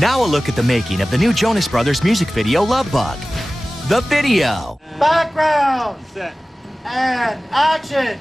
Now a look at the making of the new Jonas Brothers music video Lovebug. The video. Background. Set. And action.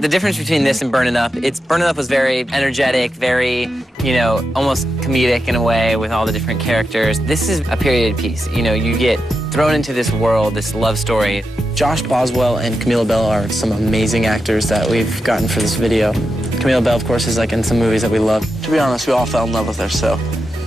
The difference between this and Burning Up, it's Burning Up was very energetic, very, you know, almost comedic in a way with all the different characters. This is a period piece. You know, you get thrown into this world, this love story. Josh Boswell and Camilla Belle are some amazing actors that we've gotten for this video. Camilla Belle, of course, is like in some movies that we love. To be honest, we all fell in love with her, so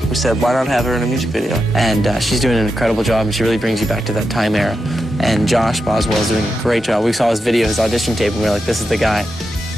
we said, why not have her in a music video? And uh, she's doing an incredible job, and she really brings you back to that time era. And Josh Boswell is doing a great job. We saw his video, his audition tape, and we were like, this is the guy.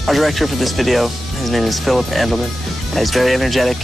Our director for this video, his name is Philip Andelman. He's very energetic,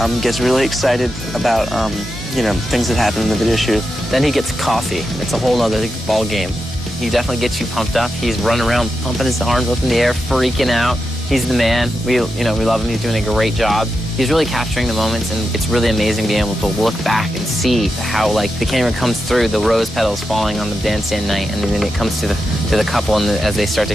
um, gets really excited about, um, you know, things that happen in the video shoot. Then he gets coffee. It's a whole other ball game. He definitely gets you pumped up. He's running around, pumping his arms up in the air, freaking out. He's the man. We, you know, we love him. He's doing a great job. He's really capturing the moments, and it's really amazing being able to look back and see how, like, the camera comes through, the rose petals falling on the dance bandstand night, and then it comes to the to the couple, and the, as they start to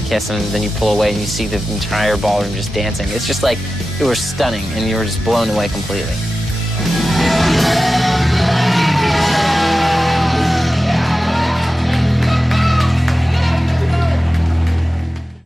kiss, and then you pull away and you see the entire ballroom just dancing. It's just like it was stunning, and you were just blown away completely.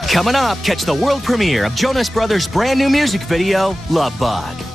Coming up, catch the world premiere of Jonas Brothers' brand new music video, Lovebug.